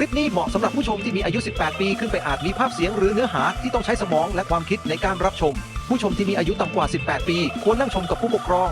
ลิปนี้เหมาะสำหรับผู้ชมที่มีอายุ 18 ปี ขึ้นไปอาจมีภาพเสียงหรือเนื้อหาที่ต้องใช้สมองและความคิดในการรับชม ผู้ชมที่มีอายุต่ำกว่า 18 ปี ควรนั่งชมกับผู้ปกครอง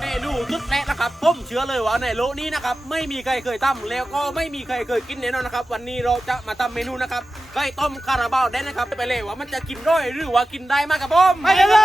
เมนูสุดแรกนะครับผมเชื่อเลยว่าในโลกนี้นะครับไม่มีใครเคยทำแล้วก็ไม่มีใครเคยกินแน่นอนนะครับ วันนี้เราจะมาทำเมนูนะครับไก่ต้มคาราบาวแดงนะครับไปเลยว่ามันจะกินร้อยหรือว่ากินได้มากครับผมไปเล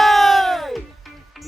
ย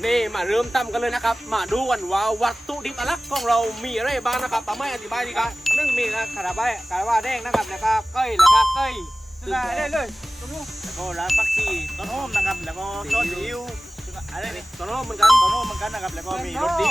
นี่มาเริ่มทำกันเลยนะครับ มาดูกันว่าวัตถุดิบอะไรของเรามีอะไรบ้างนะครับป้าไม่อธิบายดีครับนึ่งมีนะคาราบายคาราบาแดงนะครับแล้วก็ก้อยแล้วก็ก้อยได้ได้เลยตรงนู้นแล้วก็ร้านปักชีต้นหอมนะครับ แล้วก็ซอสซีอิ๊วอะไรนี่ตัวโน้มเหมือนกันต้นหอมเหมือนกันนะครับ แล้วก็มีรสดี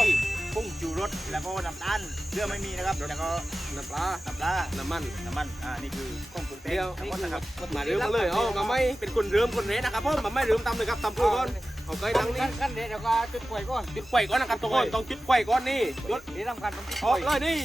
กุ้งจูรสแล้วก็น้ำตาลเกลือไม่มีนะครับ แล้วก็น้ำปลาน้ำปลาน้ำมันน้ำมันอ่านี่คือกุ้งตุ๋นเต้เดี๋ยวทั้งหมดนะครับมาเริ่มกันเลยอ๋อมาไม่เป็นคนเริ่มคนเรสนะครับผมมาไม่เริ่มทำเลยครับทำพูดก่อน เอาไก่ดังนี้ขั้นเด็ดแล้วก็จุดกล้วยก่อนจุดไฟก่อนนะครับทุกคนต้องจุดไฟก่อนนี่ยศนี่สำคัญต้องจุดกอล้อวยกเลยนี่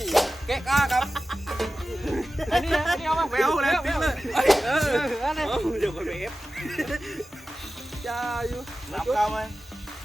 แกะกล้าครับอันนี้อันนี้เอามาไม่เอาเลยปิดเลยเอ้ยเอเออออันนี้เอาเดี๋ยวคนไปเอฟจ้าอยู่น้ำข้าวไหม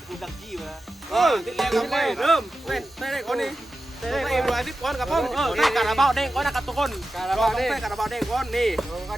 กูดังจี้มาเออติดแล้วครับไปเริ่มเต้นได้ได้คนนี้ได้ เอ็มร้อยสิบก้อนครับผมเออได้การาบาเด้งก้อนนะครับทุกคนเราต้องได้การาบาเด้งก้อนนี่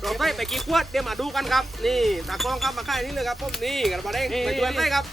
เราได้ไปกี่ขวดเดี๋ยวมาดูกันครับ นี่ตากล้องครับมาค่ายนี้เลยครับผมนี่การาบาเด้งไปด้วยได้ครับ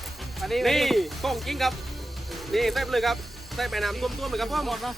อันนี้นี่กล้องจริงครับ นี่ใส่ไปเลยครับใส่ไปน้ำต้มๆเลยครับพ่อหมดนะ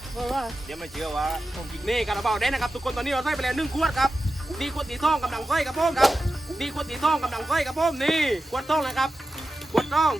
เดี๋ยวไม่เชื่อว่าต้องกินนี่กระเป๋าแดงนะครับทุกคนตอนนี้เราใส่ไปแล้วหนึ่งขวดครับนี่ขวดสีทองกำลังไส้ครับพ่อครับนี่ขวดสีทองกำลังไส้ครับพ่อนี่ขวดทองนะครับขวดทอง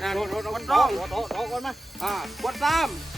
นะขวดทองโต๊ะโต๊ะก่อนมาอ่าขวดซ้ำนี่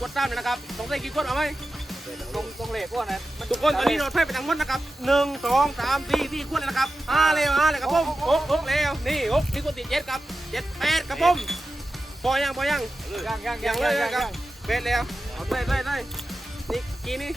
ขวดซ้ำนะครับต้องใส่กี่ขวดเอาไหมตรงตรงเหล็กก่อนนะทุกคนตอนนี้เราใส่ไปทั้งหมดนะครับหนึ่งสองสามสี่สี่ขวดเลยนะครับห้าเลยห้าเลยครับพ่อหกหกแล้วนี่หกนี่ขวดสีเจ็ดครับเจ็ดแปดครับพ่อพอยังพอยังยังยังยังเลยครับเป็ดแล้วเอาได้ได้ได้นี่กี่นี่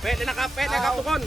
เป็ดเลยนะครับเป็ดเลยครับทุกคน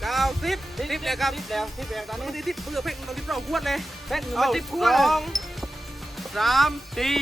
เก้าสิบสิบเลยครับทิปแล้วทิปแล้วตอนตอนนี้นี้สิบเพื่อเป็ดมันสิบสองขวดเลยเป็นเอาทิสิปบคู่สองสามสี่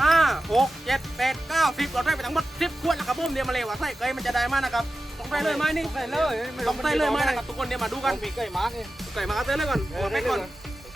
ห้าหกเจ็ดแปดเก้าสิบเราได้ไปทั้งหมดสิบขวดแล้วครับผมเดี๋ยวมาเลยว่าใส่ไก่มันจะได้มากนะครับต้องได้เลยไหมนี่ได้เลยต้องได้เลยไหมนะครับทุกคนเดี๋ยวมาดูกักันนมีไก่มาร์กนี่ไก่มาเต้เลยก่อนเอาเป็ดก่อน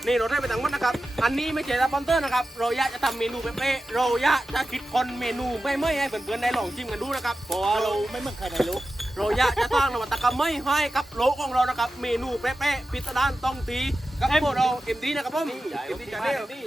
นี่เราได้ไปทั้งหมดนะครับ อันนี้ไม่ใช่สปอนเซอร์นะครับ เราอยากจะทำเมนูเป๊ะๆเราอยากจะคิดคนเมนูไม่ไม่ให้เพื่อนๆได้ลองชิมกันดูนะครับเพราะว่าเราไม่เหมือนใครในโลกเราอยากจะสร้างนวัตกรรมไม่ให้กับโลกของเรานะครับ เมนูเป๊ะๆพิสดารต้องตีกับพวกเราเอ็มดีนะครับผมเอ็มดีจานเดียวนี่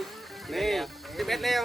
สิบเอ็ดแล้ว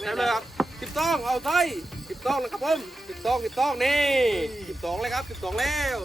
แล้วเลยครับสิบสองเอาใส่สิบสองนะครับผมสิบสองสิบสองนี่สิบสองเลยครับสิบสองแล้ว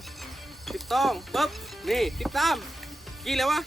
สิบสองปุ๊บนี่สิบสามกี่แล้ววะ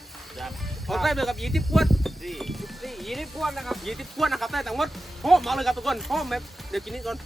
เอาใส่เลยกับยี่สิบขวดสี่สี่ยี่สิบพวนนะครับยี่สิบขวดนะครับได้ทั้งหมดพร้อมมาเลยครับทุกคนพร้อมไหมเดี๋ยวกินนี่ก่อน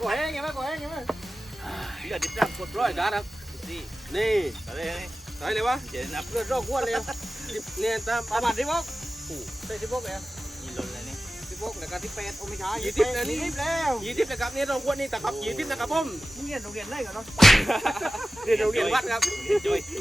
กดแห้งไงไหมกดแห้งไงไหมเลือดดิบดำกดร้อยการครับสี่นี่อะไรนี่ใส่เลยวะเดี๋ยวนับเลือดโรคพวนเลยสิบเนี่ยตามประมาณที่พกใส่ที่พกเลยนี่ล้น เลยนี่ที่พกแล้วก็ที่เป็ดโอมิชายี่สิบแล้วยี่สิบนะครับนี่เราขวดนี่แต่ครับยี่สิบนะครับผมมึงเรียนโรงเรียนไรกันเนาะนี่เราเรียนวัดครับ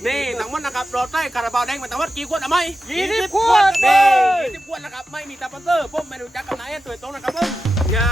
นี่ทั้งหมดนะครับเราใส่คาราบาวแดงมาทั้งหมดกี่ขวดอะไหมยี่สิบพวนนี่ยี่สิบขวดนะครับไม่มีสปอนเซอร์ผมไม่รู้จักกับนายตัวตรงนะครับผมอย่า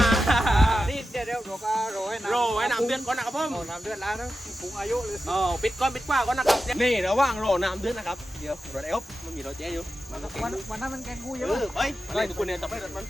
นี่เดี๋ยวเดี๋ยวโรก็โรให้น้ำโรไว้น้ำเดือดก่อนนะครับผมโอ้น้ำเดือดแล้วนะปรุงอายุเลยอ๋อปิดก่อนปิดกว่าก่อนนะครับนี่ระหว่างรอน้ำเดือดนะครับเดี๋ยวรถเอฟมันมีรถเจ๊อยู่มันต้องวันวันนั้นมันแกงกูเยเออะอไปไปทุกคนเนี่ยต่อไปรถมัน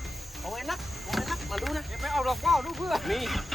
เอาไว้นักเอาไว้นักมาดูนะเดี๋ยวไปเอาดอกว่าวดูเพื่อนี่วัน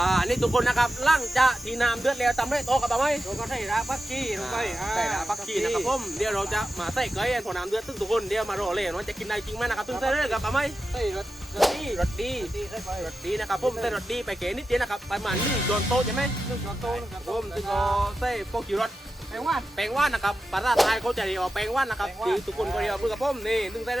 อ่านี่ทุกคนนะครับหล่างจะทีน้ำเดือดแล้วทำได้โตกับเอาไหมเราก็ใส่รากผักชีลงไปใส่ผักชีนะครับผมเดี๋ยวเราจะมาใส่เกลือพอน้ำเดือดตึ้งทุกคนเดี๋ยวมารอเลยว่าจะกินได้จริงไหมนะครับตึ้งใส่เลยกับเอาไหมใส่รสรสดีรสดีรสดีใส่ไปรสดีนะครับผมใส่รสดีไปเก๋นิดเดียวนะครับประมาณนี้โดนโต๊ะใช่ไหมนึ่งช้อนโต๊ะนึงครับผมตึงก็ใส่โปกิรสแปลงว่านแป้งว่านนะครับภาษาไทยเขาจะเรียกว่าแป้งว่านนะครับแป้งว่านที่ทุกคนก็เรียกว่าเพื่อกับผมนี่ตึงใส่ไ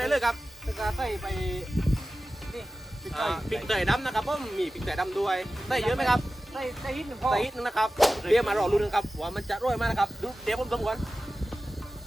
ด้เลยครับแล้วก็ใส่ไปนี่ พริกไทอ่ายพริกเตยดำนะครับผมมีพริกเตยดำด้วยใส่เยอะไหมครับใส่ใส่นิดหนึ่งพอใส่นิดนึงนะครับเดี๋ยวมารอลุ้นกันครับว่ามันจะร่อยมากนะครับดูเดี๋ยวผมดมก่อน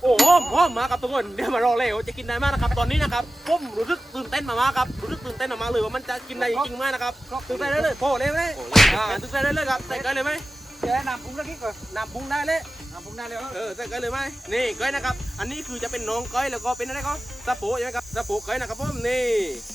โโอ้โหหอมมากครับทุกคนเดี๋ยวมารอเลยว่าจะกินได้มากนะครับ ตอนนี้นะครับผมรู้สึกตื่นเต้นมากๆครับรู้สึกตื่นเต้นมากๆเลยว่ามันจะกินได้จริงๆไหมนะครับตื่นเต้นได้เลยโผล่เลยไหมอ่าตื่นเต้นได้เลยครับใส่ไก่เลยไหมเดี๋ยวให้น้ำปรุงสักนิดก่อนน้ำปรุงได้เลยน้ำปรุงได้เลยเออใส่ไก่เลยไหมนี่ไก่นะครับ อันนี้คือจะเป็นน้องไก่แล้วก็เป็นอะไรก็ซาโปใช่ไหมครับซาโปไก่นะครับผมนี่เ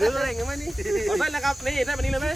ดืออะไรเงี้ยไหมนี่เอาได้แล้วครับนี่ได้แบบนี้เลยไหม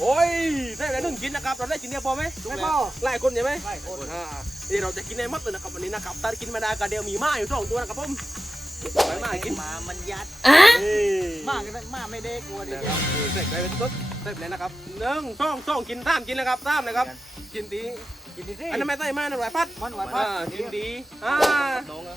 โอ้ยได้แล้วหนึ่งชิ้นนะครับเราได้ชิ้นเดียวพอไหมไม่พอหลายคนใช่ไหมไม่โอนอ่านี่เราจะกินในมัดเลยนะครับวันนี้นะครับถ้ากินไม่ได้ก็เดี๋ยวมีม้าอยู่สองตัวนะครับผมไปม้ากินมามันยัดนี่มากกันมากไม่ได้กลัวเดี๋ยวเสร็จไปเป็นต้นเสร็จเลยนะครับหนึ่งสองสองกินสามกินนะครับสามนะครับ กินตีกินดิสิอันนั้นไม่ใส่มานะหวายพัดมันหวานอ่าพัดกินดีอ่าน้องอะ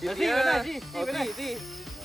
กินเดี๋ดียวสิอะไปเลยสิเอาไปเลยสิ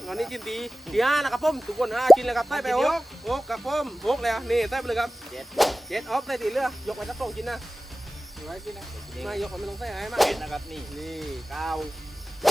สิอันนี้กินดีเดียวนะครับผมทุกคนอ่ากินเลยครับใส่ไปโอ๊กโอ๊กกับผมโอ๊กแล้วนี่ใส่ไปเลยครับเจ็ดเจ็ดออฟใส่ตีเรือยกไปสักสองกินนะไว้กินนะไม่ยกมันไม่ต้องใส่ให้มาเจ็ดนะครับนี่นี่ก้าว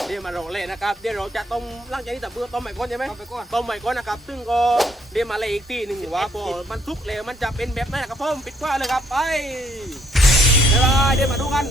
เดี๋ยวมาเราเลยนะครับเดี๋ยวเราจะต้มหล่างจากนี้แต่เบื่อต้มใหม่ก่อนใช่ไหมเอาไปก่อนต้มใหม่ก่อนนะครับ ซึ่งก็เดี๋ยวมาเลยอีกทีหนึ่งว่าพอมันทุกแล้วมันจะเป็นแบบไหนนะครับผมปิดกว้าเลยครับไปเดี๋ยวเราเดี๋ยวมาดูกัน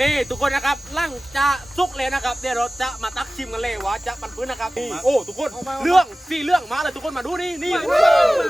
นี่ทุกคนนะครับหล่างจะสุกเลยนะครับเดี๋ยวเราจะมาตักชิมกันเลยว่าจะปันพื้นนะครับนี่โอ้ทุกคนเรื่องสี่เรื่องมาเลยทุกคนมาดูนี่นี่โอ้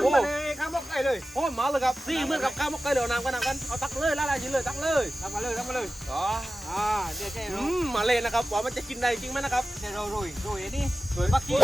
โอ้ยข้ามบอกไก่เลยโหมาเลยครับสี่เหมือนกับข้าวมกไก่เหลียวน้ำกันน้ำกันเอาตักเลยละลายยินเลยตักเลยทำมาเลยทำมาเลยอ๋ออ่าเดี๋ยวแค่อืเรามมาเลยนะครับว่ามันจะกินได้จริงไหมนะครับเดี๋ยวเราโรยโรยอันนี้สวยมากกี้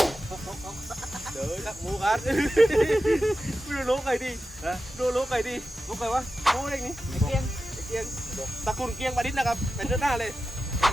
เดี๋ยวตักหมูกันไม่รู้รู้ใครดีรู้รู้ใครดีลุกไปวะหมูเล็กนี่ไอ้เกี้ยงไอ้ เกียงตะกุนเกียงประดิษฐ์นะครับ เป็นเสื้อหน้าเลย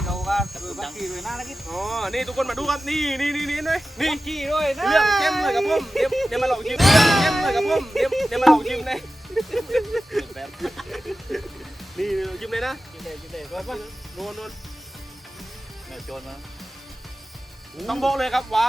เราก็โรยบักกี้โรยหน้านะกิ๊ดอ๋อ นี่ทุกคนมาดูครับ นี่นี่นี่นี่เลยนี่บักกี้โรยหน้าเรื่องเข้มเลยครับผมเดี๋ยวเดี๋ยวมาลองชิมเรื่องเข้มเลยครับผมเดี๋ยวเดี๋ยวมาลองชิมเลยแบบนี่ชิมเลยนะกินเลยกินเลยก็ว่าโนนโนนแม่โจรมาต้องบอกเลยครับว่า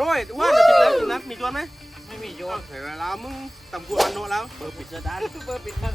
ร้อยว่าจะชิมแล้วชิมนะมีจวนไหม ไม่มีโจโอ้รเห็นเวลามึงต่ำกว่าอันโนแล้วเปิดปิดเสื้อด้านเปิดปิดมัน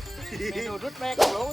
เมนูรุดแม่ของเรา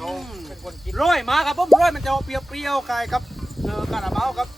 อืมเป็นคนกินร้อยมาครับผมร้อยมันจะเปรี้ยวๆคล้ายกับเนื้อกระเบาครับ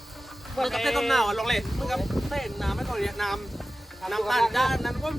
เมื่อกับเต้นต้มหนาวอะลองเลยเมื่อกับเต้นน้ำไม่ต้องเรียกน้ำน้ำตาลจ้าน้ำผม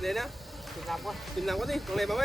เดี๋ยวนะกินน้ำก่อนกินน้ำก็สิลองเลยมาไหม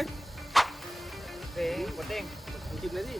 เด้งหมดเด้งกินเลยสิ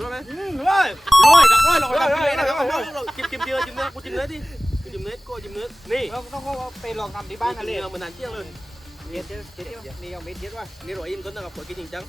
ร้อยไหมอืมร้อยร้อยกับร้อยลองกับร้อยกินเลยนะครับร้อยลองจิ้มจิ้มเนื้อจิ้มเนื้อกูจิ้มเนื้อดิกู จิ้มเนื้อกูจิ้มเนื้อนี่เราต้องก็ไปลองทำที่บ้านกันเลยเนื้อมันนานเที่ยงเลยเย็ดเย็ดเย็ดเย็ดนี่ยังเม็ดเย็ดว่ะนี่ร้อยอินก็นะครับขอกินจริงจัง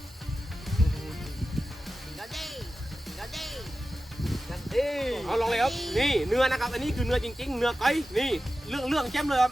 นั่นเอ้เอาลองเลยครับนี่เนื้อนะครับ อันนี้คือเนื้อจริง ๆ เนื้อไก่นี่เรื่องเรื่องแจ่มเลยครับ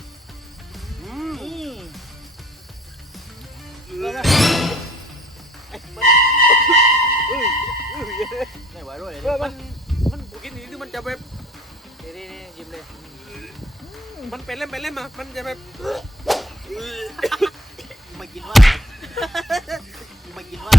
อืมอืมไม่ไหวด้วยเออมันมันกูกินนี้คือมันจะแบบ นี่นี่นี่ยิ้มเลย มันเป็นเล่มเป็นเล่มอะมันจะแบบไม่กินว่าไม่กินว่า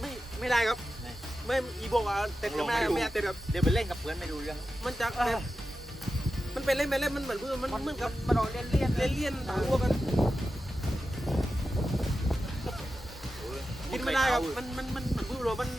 ไม่ไม่ได้ครับ ไม่อีบอกว่าเต็มก็ไม่ได้ไม่ได้เต็มครับเดี๋ยวไปเล่นกับเพื่อนไม่ดูเรื่องมันจะแบบมันเป็นเล่มเป็นเล่มมันเหมือนเพื่อนมันเหมือนกับมันออกเลี่ยนเลี่ยนเลี่ยนเลี่ยนตัวกันกินไม่ได้ครับมันมันมันเหมือนเพื่อนเรามัน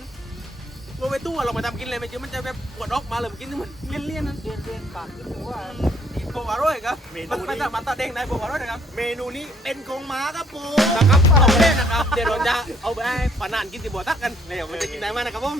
โรเวตู้เรามาทำกินเลยไม่จริงมันจะแบบปวดออกมาเลยมันกินเหมือนเลี่ยนเลี่ยนนั่นเลี่ยนเลี่ยนปากขึ้นว่าโกวาร่อยครับมันมันสามารถตัดเด้งได้โกวาร่อยนะครับ เมนูนี้เป็นของม้าครับปูนะครับสองเล่นนะครับ เดี๋ยวเราจะเอาไปให้ปานานกินที่บัวตักกันเดี๋ยวมันจะกินได้ไหมนะครับผม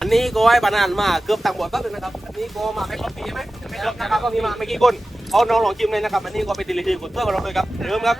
อันนี้ก็ให้ปานานมาเกือบตังบัวตักเลยนะครับ อันนี้ก็มาไม่ครบปีใช่ไหมไม่ครบนะครับก็มีมาไม่กี่คนเอาน้องลองชิมเลยนะครับ อันนี้ก็เป็นติลิทีคนเพื่อนเราเลยครับเริ่มครับ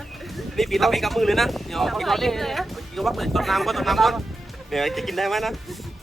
นี่ปีตั้งปีกับมือเลยนะ เดี๋ยวกินก่อนเลยกินกับวักเลยต้นน้ำก่อนต้นน้ำก่อนเดี๋ยวจะกินได้ไหมนะแม่เลยอืม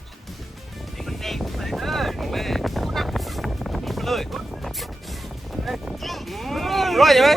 ร้อยใช่ไหม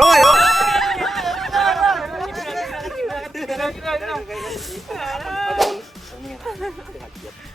ร้อย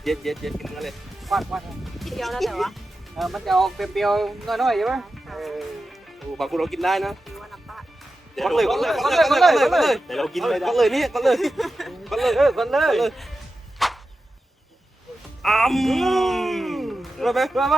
เย็ดเย็ดเย็ดกินเนื้อเลยควันควันทีเดียวแล้วแต่ว่าเออมันจะออกเปรี้ยวๆน้อยๆใช่ไหมเออบางคนเรากินได้นะก็เลยก็เลยก็เลยก็เลยก็เลยแต่เรากินไม่ได้ก็เลยนี่ก็เลยก็เลยเออคนเลย อ้ำรวยไหมรวยไหม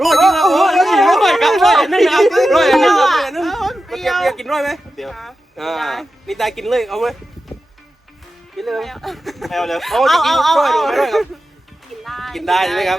รวยจริงเหรอโอ้ยรวยครับรวยนี่ครับรวยนี่รวยนี่มันเปียกกินรวยไหมเดี๋ยวอ่านี่ตายกินเลยเอาไหมกินเลยไม่เอาเลยเอาจะกินรวยรวยครับกินได้กินได้ใช่ไหมครับ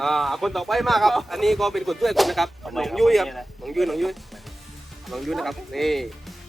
อ่าคนต่อไปมาครับ อันนี้ก็เป็นคนช่วยคุณนะครับน้องยุ้ยครับน้องยุ้ยน้องยุ้ยน้องยุ้ยนะครับนี่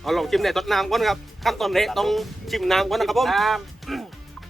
เอาลองชิมในตดน้ำก่อนนะครับขั้นตอนแรกต้องชิมน้ำก่อนนะครับผมน้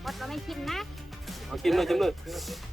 วัดเราไม่ชิมนะ เอาชิมเลยชิมเลย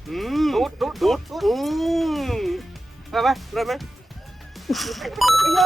อืมำดูดดูดดูดอืมไปไหมได้ไหม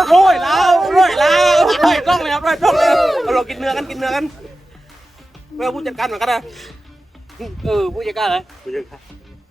โรยแล้วโรยแล้วโรยต้องเลยครับโรยต้องเลยเอาลองกินเนื้อกันกินเนื้อกันไม่เอาผู้จัดการเหมือนกันนะเออผู้จัดการเลย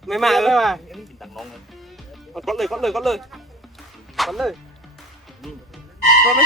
ไม่มาไม่เลยมาเอากดเลยกดเลยกดเลยกันเลยพอไหม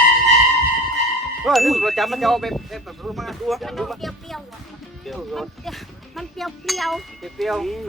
ก็รู้ประจำมันจะเอาแบบแบบรู้มากดูอะมันเปรี้ยวๆอะ มันเปรี้ยวๆเปรี้ยวอืม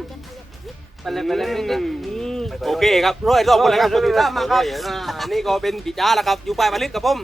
ไปเลยไปเลยไปเลยโอเคครับร้อยรอบคนแล้วครับคนที่สามมาครับอ่านี่ก็เป็นปิจ้าแล้วครับ อยู่ปลายผลิตกับผม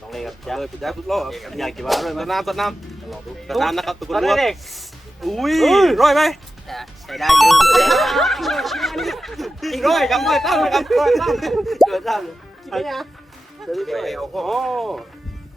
ลองเลยครับเลยปิจ้าทุกรอบครับอยากกินว่าสดน้ำสดน้ลองดูำสดน้ำนะครับทุกคนตอนรู้เด็กอุ้ยร้อยไหมใช้ได้อยู่อีกร้อยครับร้อยตั้งเลยครับร้อยตั้งเกิดได้เลยโอ้โห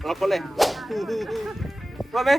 เราคนเลยร้อยไหมได้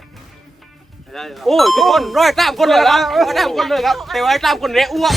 โอ้ยทุกคนร้อยตามคนเลยครับร้อยตามคนเลยครับ แต่ว่าไอ้ตามคนเนี้ยอ้วก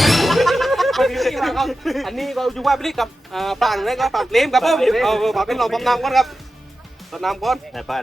อันนี้ก็อยู่ปลายผลิตกับอ่าฝั่งนี้ก็ฝั่งเลมครับผมเอาฝากเป็นเราสดน้ำก่อนครับสดน้ำก่อนในบ้าน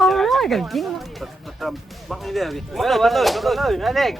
โอ้ยกันจริงบ้างนี่เดียวพี่มาเลยมาเลยมาเลยเลยเด็ก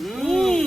อืม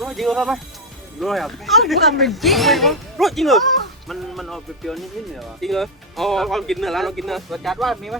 ร้อยจริงเหรอครับไหมร้อยครับกันเป็นจริงร้อยจริงเหรอมันมันออกเปรี้ยวนิดๆเนี่ยวะจริงเหรออ๋อเรากินเนื้อแล้วเรากินเนื้อรสจัดว่ามีไหม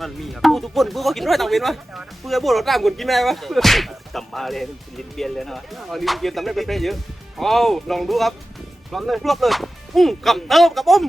มันมีครับกูทุกคนกูก็กินร้อยต่างเป็นวะเพื่อพวกเราตามคนกินได้ปะจำมาเลยลิ้นเปลี่ยนเลยนะอันนี้กินตามได้เป๊ะๆเยอะเอาลองดูครับลองเลยรวบเลยอืมกับเติมกับอม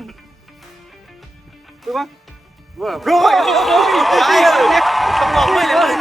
ดูปะร้อยได้เลยต้องลองด้วยเลย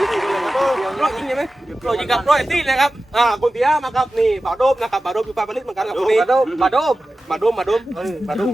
ร้อยจริงใช่ไหมร้อยจริงกับร้อยตีเลยครับอ่าคนที่ห้ามาครับนี่บ่าวโดมนะครับบ่าวโดมอยู่ปลายผลิตเหมือนกันกับคนนี้มาโดมมาโดมมาดมมาดมเออมาดม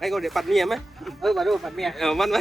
ไอ้ก็เดี๋ยวปัดเมียไหมเออมาโดมมันเมียเออมันไหม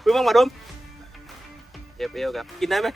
เพื่อนบ้างมาดมเปรี้ยวครับกินได้ไหม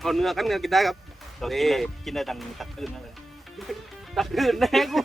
เอาเนื้อกันเนื้อกินได้ครับเรากินได้ตังตักขึ้นนั่นเลยตักคืนแน่กู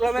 ได้ไหม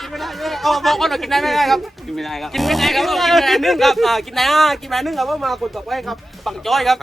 กินไม่ได้เลยเอาบอกก่อนว่ากินได้ไม่ได้ครับ กินไม่ได้ครับ กินไม่ได้ครับ กินไม่ได้นึ่งครับอ่ากินได้อะกินไม่ได้นึ่งครับว่ามาคนต่อไปครับ ปังจ้อยครับ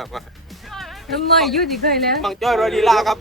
ทำไมอยู่ที่เคยแล้วปังจ้อยรอยดีลาครับ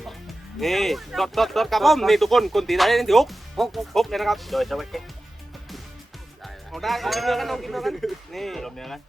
นี่ดดดดดครับผมนี่ทุกคนคนตีได้ได้ถึงหกหกหกเลยนะครับโดยสวัสดิ์เอาได้เอากินเนื้อกันเอากินเนื้อกันนี่ลมเนื้อกัน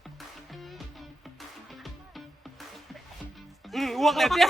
อืมอ้วกเลยเนี่ย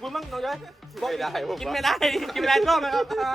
คุณมั่งน้องจ้อยไม่ได้ผมกินไม่ได้กินไม่ได้ชอบนะครับอ่า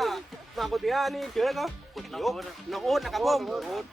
มาคนเดียวนี่เจอแล้วก็น้องโอ๊ตน้องโอ๊ตนะครับผมโอ๊ต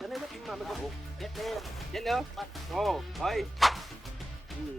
จะได้ไม่กินมาไม่ต้องเย็ดเร็วเย็ดเร็วโอ้ไปอืม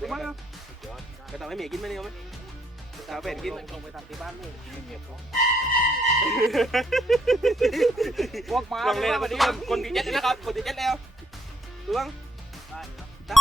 ดูมั้งครับไปทำให้เมียกินไหมเนี่ยเอาไหมไปทำให้เป็ดกินลงไปทำที่บ้านนี่พวกมาลองเล่นนะวันนี้คนที่เจ็ดนะครับคนที่เจ็ดแล้วดูบ้างได้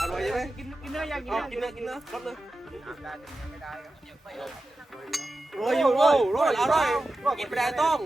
อร่อยใช่ไหมกินกินเนื้อย่างกินเอาเนื้อกินเนื้อกินเนื้อรสเลยไม่ได้โรยอยู่โรยโรยอร่อยกินไปได้ต้อง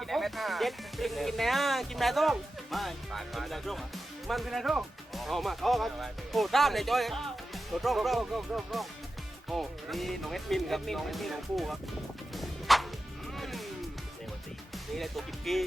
กินได้ไหมท่าเจ็ดกินกินไหนอะกินไปได้ต้องไม่ผ่านได้ร่วงอะ มันเป็นไงท้องเอามาเอาครับโอ้ด้ามเลยจ้อยโอ้ร่องโรร่องคโรคโรคโรคโอ้นี่น้องเอ็ดมินครับน้องเอ็ดมินของผู้ครับเร็วสินี่เลยตัวกิ๊กกี้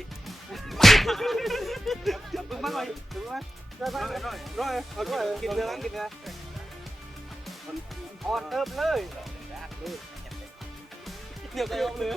มึงมาหน่อยมึงมาร้อยร้อยเอาด้วยกินเนื้อกินเนื้ออ่อนเติมเลยเหนียวกระโดดเนื้อ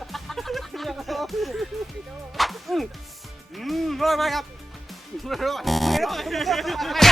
อืมร้อยไหมครับร้อย ไม่ร้อยไม่ร้อ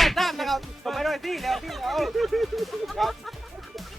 ยด้ามนะครับผมไม่ร้อยที่แล้วที่แล้วครับ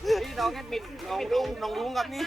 นี่น้องแอดมินน้องลุงน้องลุงครับนี่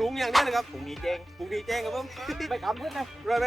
ลุงอย่างนี้นะครับพรุ่งนี้แจ้งผมดีแจ้งครับผมไม่ทำเพื่อนนะร้อยไหม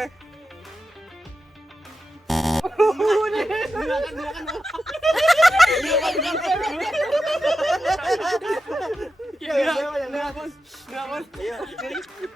กินเนื้อเนื้อเนื้อคนเนื้อคน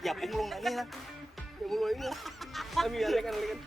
อย่าปรุงลงนะนี่นะเดี๋ยวมึงรวยเนื้อถ้ามีอะไรกันอะไรกัน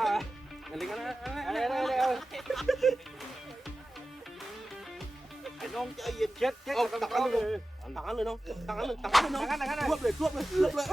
อ่าอะไรกันนะอะไรอะไรอะไรไอ้น้องใจเย็นเช็ดเช็ดตักเขาอันเลยตักอันเลยน้องตักอันเลยตักอันเลยน้องรวบเลยรวบเลยรวบเลย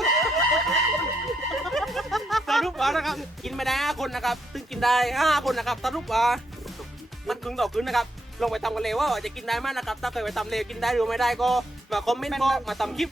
สรุปวานะครับ กินไม่ได้ห้าคนนะครับตึงกินได้ห้าคนนะครับสรุปวามันครึ่งต่อครึ่งนะครับ ลงไปทำกันเลยว่าจะกินได้ไหมนะครับ ถ้าเคยไปทำเลยกินได้หรือไม่ได้ก็มาคอมเมนต์บอกมาทำคลิป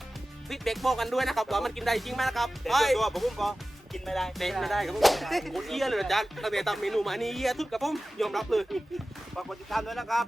ฟีดแบ็กบอกกันด้วยนะครับว่ามันกินได้จริงไหมนะครับไป ตัวผมก็ กินไม่ได้เตะไม่ได้ครับผมโคตรเอี้ยเลยนะจ๊ะตั้งแต่ทำเมนูมานี่เอี้ยทุกครับผมยอมรับเลยฝากกดติดตามด้วยนะครับ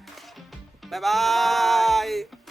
บ๊ายบาย